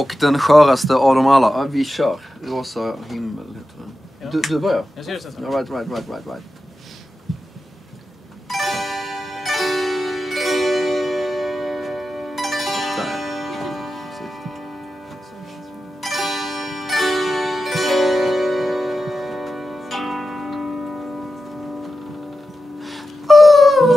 Och den sköraste av dem alla. Ja, vi kör. Rosa himmel heter den. Du, du börjar. Jag ser det sen. Ja, right, right, right, right, right.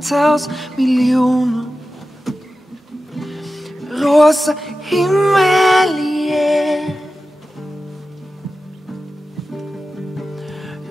Penthouse miljoner. Rosa himmel, yeah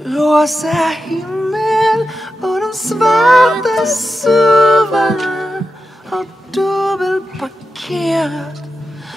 Rosa himmel och de svarta suvarna har dubbelparkerat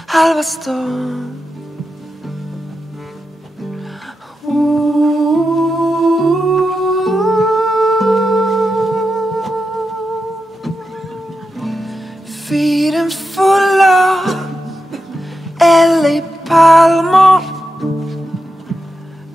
halva stan. Fulla Ellie Palmer.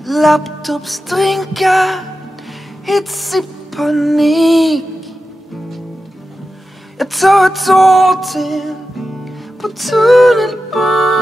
Laptopsdrinkar Hits i panik Jag tar ett år till på tunnelbanan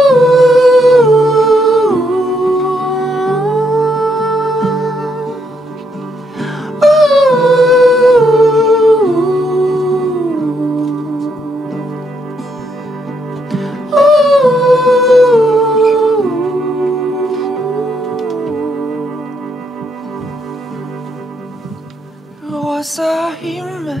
Rosa himmel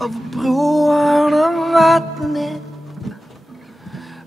av broarna vattnet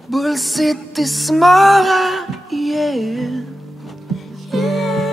Bull City smöra, yeah. yeah.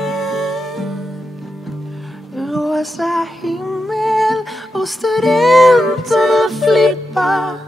Rosa himmel och studenterna flippar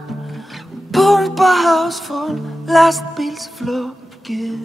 Pumpahouse från lastbilsflocket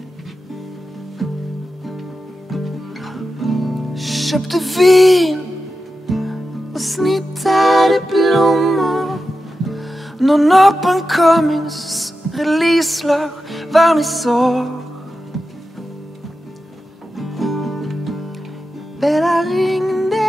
Köpte vin och snittade blommor Någon up and comings releaselag sår. Bella ringde,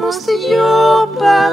måste jobba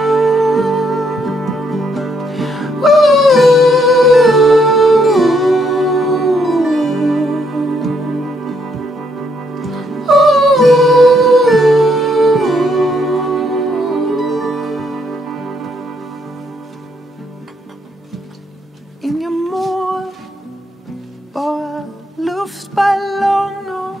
luftballonger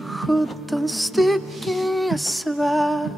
Sjutton stycken, jag svär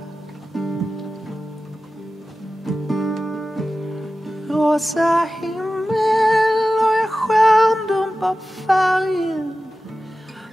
Rosa himmel och jag skärmdumpar färgen.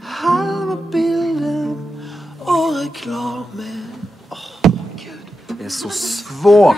Halva bilden och reklamen. Åh, oh, gud. Det är så svårt.